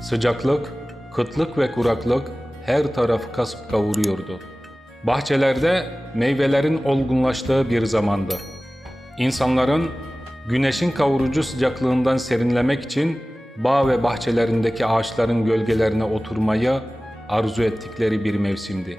Sıcaklık, kıtlık ve kuraklık her tarafı kasıp kavuruyordu. Bahçelerde meyvelerin olgunlaştığı bir zamandı. İnsanların güneşin kavurucu sıcaklığından serinlemek için bağ ve bahçelerindeki ağaçların gölgelerine oturmayı arzu ettikleri bir mevsimdi.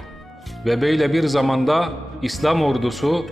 Ve böyle bir zamanda İslam ordusu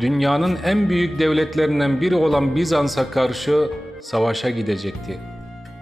dünyanın en büyük devletlerinden biri olan Bizans'a karşı savaşa gidecekti.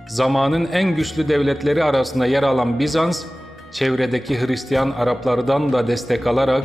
Zamanın en güçlü devletleri arasında yer alan Bizans, çevredeki Hristiyan Araplardan da destek alarak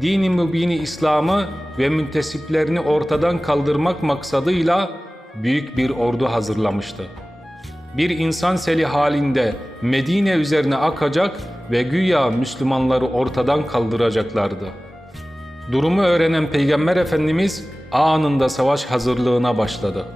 dini mübini İslam'ı ve müntesiplerini ortadan kaldırmak maksadıyla büyük bir ordu hazırlamıştı. Bir insan seli halinde Medine üzerine akacak ve güya Müslümanları ortadan kaldıracaklardı. Durumu öğrenen Peygamber Efendimiz anında savaş hazırlığına başladı.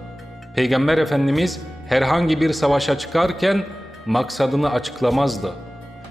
Peygamber Efendimiz herhangi bir savaşa çıkarken maksadını açıklamazdı.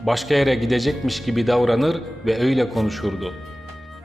Başka yere gidecekmiş gibi davranır ve öyle konuşurdu.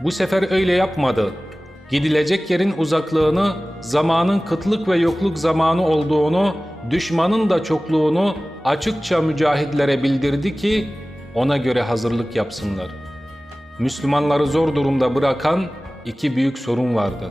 Bu sefer öyle yapmadı. Gidilecek yerin uzaklığını, zamanın kıtlık ve yokluk zamanı olduğunu, düşmanın da çokluğunu açıkça mücahitlere bildirdi ki ona göre hazırlık yapsınlar. Müslümanları zor durumda bırakan iki büyük sorun vardı.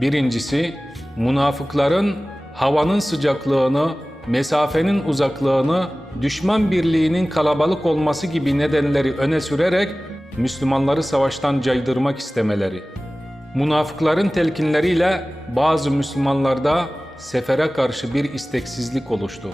Birincisi, münafıkların havanın sıcaklığını, mesafenin uzaklığını, düşman birliğinin kalabalık olması gibi nedenleri öne sürerek Müslümanları savaştan caydırmak istemeleri. Münafıkların telkinleriyle bazı Müslümanlarda sefere karşı bir isteksizlik oluştu.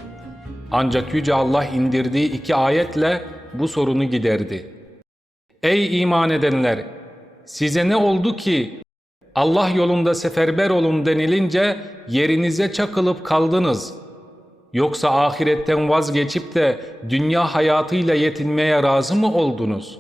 Ancak Yüce Allah indirdiği iki ayetle bu sorunu giderdi. Ey iman edenler! Size ne oldu ki Allah yolunda seferber olun denilince yerinize çakılıp kaldınız. Yoksa ahiretten vazgeçip de dünya hayatıyla yetinmeye razı mı oldunuz?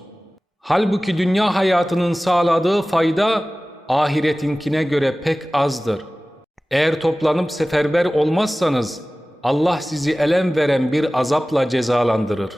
Halbuki dünya hayatının sağladığı fayda ahiretinkine göre pek azdır. Eğer toplanıp seferber olmazsanız Allah sizi elem veren bir azapla cezalandırır.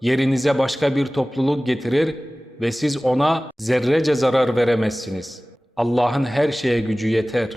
Yerinize başka bir topluluk getirir ve siz ona zerrece zarar veremezsiniz. Allah'ın her şeye gücü yeter.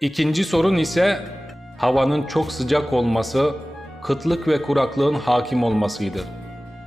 İkinci sorun ise havanın çok sıcak olması, kıtlık ve kuraklığın hakim olmasıydı.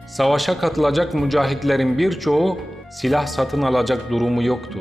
Savaşa katılacak mücahitlerin birçoğu silah satın alacak durumu yoktu.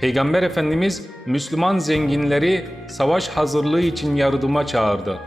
Peygamber Efendimiz Müslüman zenginleri savaş hazırlığı için yardıma çağırdı.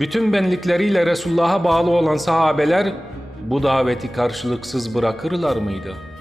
Bütün benlikleriyle Resulullah'a bağlı olan sahabeler bu daveti karşılıksız bırakırlar mıydı?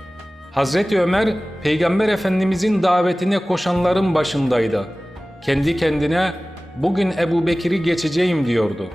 Hazreti Ömer Peygamber Efendimizin davetine koşanların başındaydı. Kendi kendine bugün Ebu Bekir'i geçeceğim diyordu.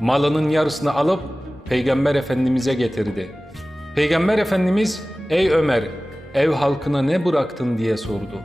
Malının yarısını alıp Peygamber Efendimiz'e getirdi. Peygamber Efendimiz ey Ömer ev halkına ne bıraktın diye sordu.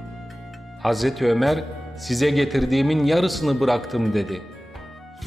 Hazreti Ömer size getirdiğimin yarısını bıraktım dedi.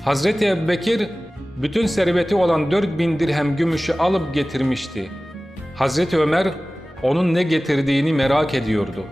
Hazreti Ebubekir bütün serveti olan 4000 dirhem gümüşü alıp getirmişti. Hazreti Ömer onun ne getirdiğini merak ediyordu.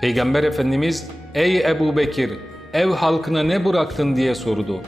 Peygamber Efendimiz ey Ebu Bekir ev halkına ne bıraktın diye sordu.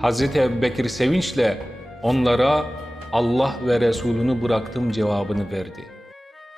Hazreti Ebubekir sevinçle onlara Allah ve Resulünü bıraktım cevabını verdi.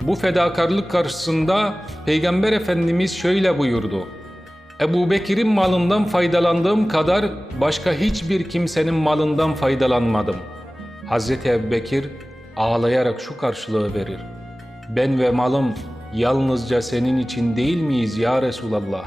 Bu fedakarlık karşısında Peygamber Efendimiz şöyle buyurdu. Ebu Bekir'in malından faydalandığım kadar başka hiçbir kimsenin malından faydalanmadım. Hazreti Ebubekir ağlayarak şu karşılığı verir. Ben ve malım yalnızca senin için değil miyiz ya Resulallah?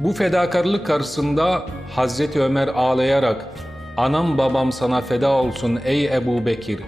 Bu fedakarlık karşısında Hazreti Ömer ağlayarak Anam babam sana feda olsun ey Ebu Bekir.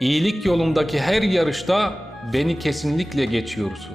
İyilik yolundaki her yarışta beni kesinlikle geçiyorsun.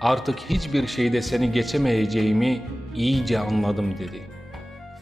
Artık hiçbir şeyde seni geçemeyeceğimi iyice anladım dedi.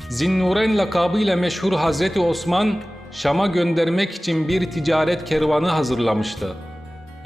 Zinnuren lakabıyla meşhur Hazreti Osman, Şam'a göndermek için bir ticaret kervanı hazırlamıştı.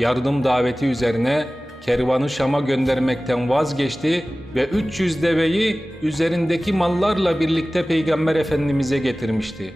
Yardım daveti üzerine kervanı Şam'a göndermekten vazgeçti ve 300 deveyi üzerindeki mallarla birlikte Peygamber Efendimiz'e getirmişti.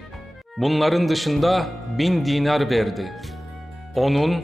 Bunların dışında bin dinar verdi. Onun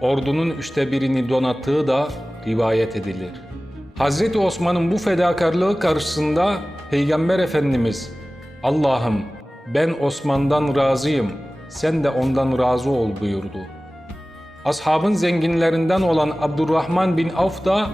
ordunun üçte birini donattığı da rivayet edilir. Hazreti Osman'ın bu fedakarlığı karşısında Peygamber Efendimiz Allah'ım ben Osman'dan razıyım, sen de ondan razı ol buyurdu. Ashabın zenginlerinden olan Abdurrahman bin Avf da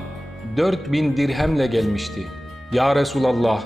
4000 dirhemle gelmişti. Ya Resulallah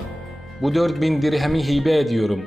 bu 4000 dirhemi hibe ediyorum.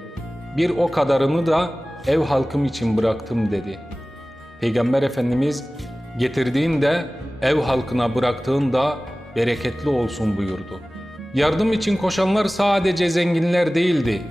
Bir o kadarını da ev halkım için bıraktım dedi. Peygamber Efendimiz getirdiğinde ev halkına bıraktığında bereketli olsun buyurdu. Yardım için koşanlar sadece zenginler değildi.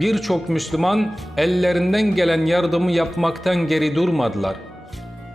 Birçok Müslüman ellerinden gelen yardımı yapmaktan geri durmadılar.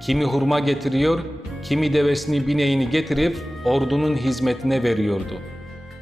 Kimi hurma getiriyor, kimi devesini bineğini getirip ordunun hizmetine veriyordu.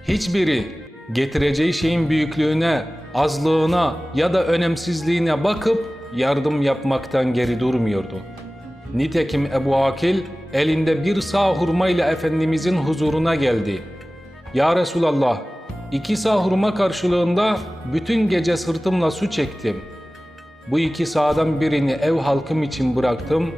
Hiçbiri getireceği şeyin büyüklüğüne, azlığına ya da önemsizliğine bakıp yardım yapmaktan geri durmuyordu. Nitekim Ebu Akil elinde bir sağ hurmayla Efendimizin huzuruna geldi. Ya Resulallah, iki sağ hurma karşılığında bütün gece sırtımla su çektim. Bu iki sağdan birini ev halkım için bıraktım,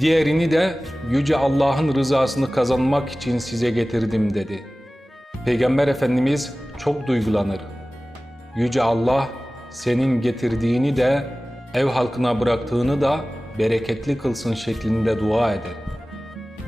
diğerini de Yüce Allah'ın rızasını kazanmak için size getirdim dedi. Peygamber Efendimiz çok duygulanır. Yüce Allah senin getirdiğini de ev halkına bıraktığını da bereketli kılsın şeklinde dua eder.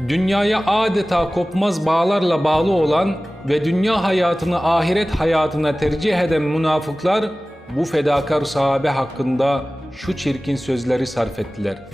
Dünyaya adeta kopmaz bağlarla bağlı olan ve dünya hayatını ahiret hayatına tercih eden münafıklar bu fedakar sahabe hakkında şu çirkin sözleri sarf ettiler.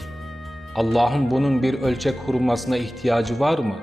Allah'ın bunun bir ölçek hurmasına ihtiyacı var mı?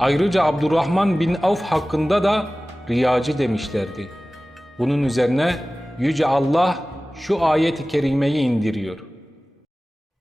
Ayrıca Abdurrahman bin Avf hakkında da riyacı demişlerdi. Bunun üzerine Yüce Allah şu ayet-i kerimeyi indiriyor.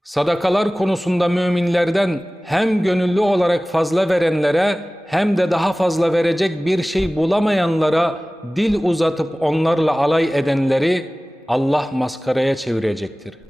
Sadakalar konusunda müminlerden hem gönüllü olarak fazla verenlere hem de daha fazla verecek bir şey bulamayanlara dil uzatıp onlarla alay edenleri Allah maskaraya çevirecektir.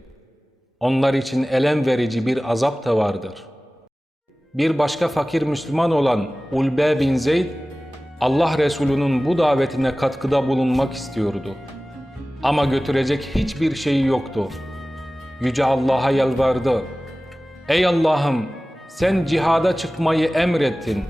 Onlar için elem verici bir azap da vardır. Bir başka fakir Müslüman olan Ulbe bin Zeyd, Allah Resulü'nün bu davetine katkıda bulunmak istiyordu. Ama götürecek hiçbir şeyi yoktu. Yüce Allah'a yalvardı. Ey Allah'ım sen cihada çıkmayı emrettin.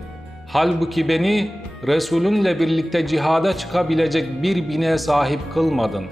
Halbuki beni Resulünle birlikte cihada çıkabilecek bir bine sahip kılmadın.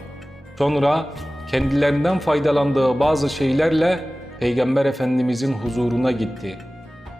Sonra kendilerinden faydalandığı bazı şeylerle Peygamber Efendimizin huzuruna gitti.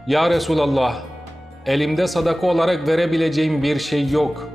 Ya Resulallah, elimde sadaka olarak verebileceğim bir şey yok.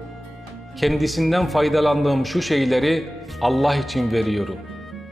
Kendisinden faydalandığım şu şeyleri Allah için veriyorum.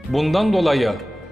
Bundan dolayı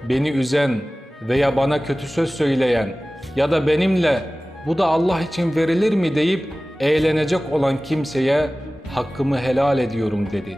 beni üzen veya bana kötü söz söyleyen ya da benimle bu da Allah için verilir mi deyip eğlenecek olan kimseye hakkımı helal ediyorum dedi.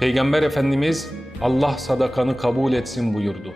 Peygamber Efendimiz Allah sadakanı kabul etsin buyurdu.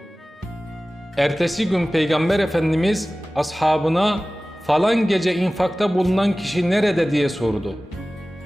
Ertesi gün Peygamber Efendimiz ashabına falan gece infakta bulunan kişi nerede diye sordu.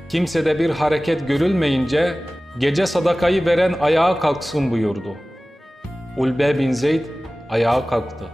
Kimsede bir hareket görülmeyince gece sadakayı veren ayağa kalksın buyurdu. Ulbe bin Zeyd ayağa kalktı.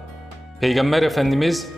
Peygamber Efendimiz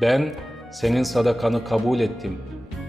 ben senin sadakanı kabul ettim.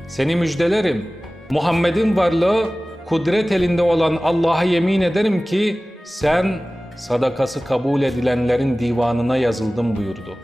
Seni müjdelerim. Muhammed'in varlığı kudret elinde olan Allah'a yemin ederim ki sen sadakası kabul edilenlerin divanına yazıldın buyurdu.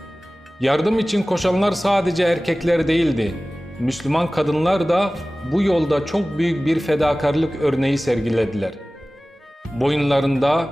Yardım için koşanlar sadece erkekler değildi. Müslüman kadınlar da bu yolda çok büyük bir fedakarlık örneği sergilediler. Boyunlarında,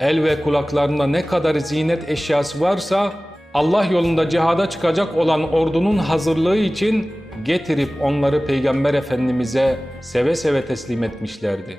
el ve kulaklarında ne kadar zinet eşyası varsa Allah yolunda cihada çıkacak olan ordunun hazırlığı için getirip onları Peygamber Efendimiz'e seve seve teslim etmişlerdi.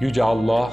Yüce Allah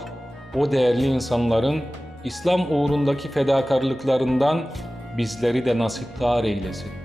o değerli insanların İslam uğrundaki fedakarlıklarından bizleri de nasiptar eylesin.